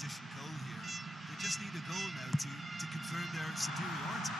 opposition goal here. They just need a goal now to, to confirm their superiority.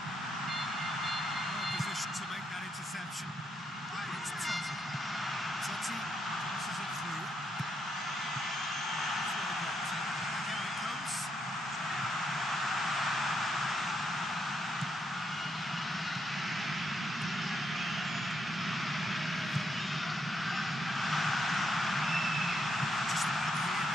Well positioned to make that interception. It's Totti. Totti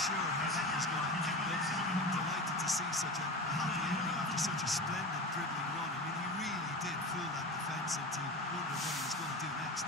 sure Mourinho's going to keep them. I'm delighted to see such a happy ending after such a splendid dribbling run. I mean, he really did fool that defence into wonder what he was going to do next.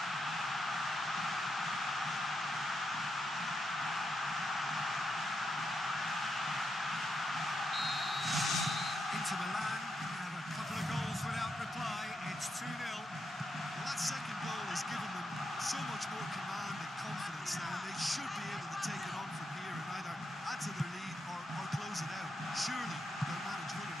Inter Milan have a couple of goals without reply. It's 2 0. Well, that second goal has given them so much more command and confidence now, and they should be able to take it on from here and either add to their lead or, or close it out. Surely they'll manage one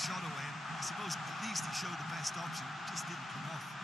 shot away, I suppose at least he showed the best option. Just didn't come off.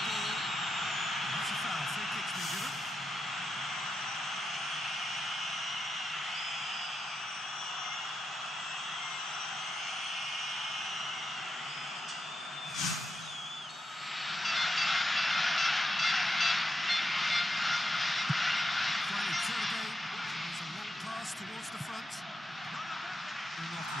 The.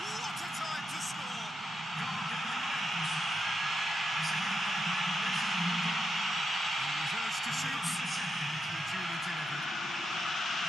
What a time to score. To shoot. I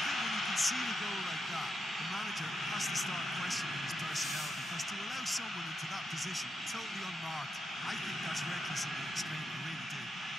think when you like that, the manager has to start questioning his personnel because to allow someone into that position, totally unmarked, I think that's reckless in the extreme. I really do.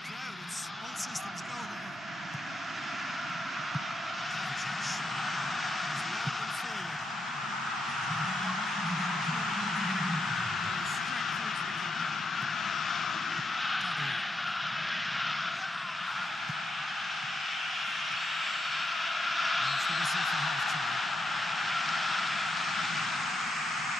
crowd. It's all systems go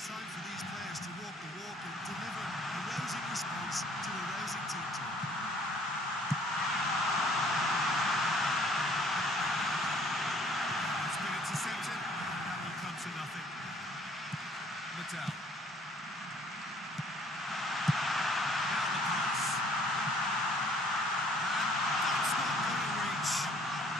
Time for these players to walk the walk and deliver a rousing response to a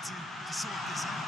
to, to sort this out.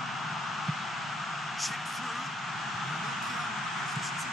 Chip through. Pinocchio.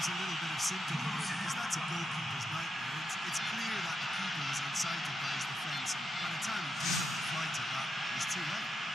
There's a little bit of sympathy because that's a goalkeeper's nightmare. It's, it's clear that the keeper was incited by his defence, and by the time he picked up the flight of that, it was too late.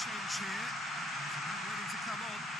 change here. Ready to come on.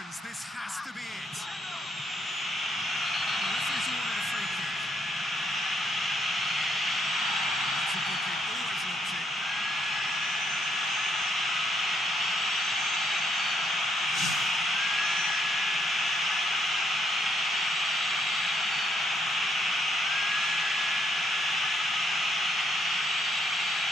seconds. This has to be it. Always looked it.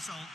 result.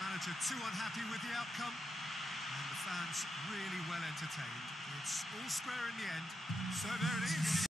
Manager too unhappy with the outcome, and the fans really well entertained. It's all square in the end, so there it is.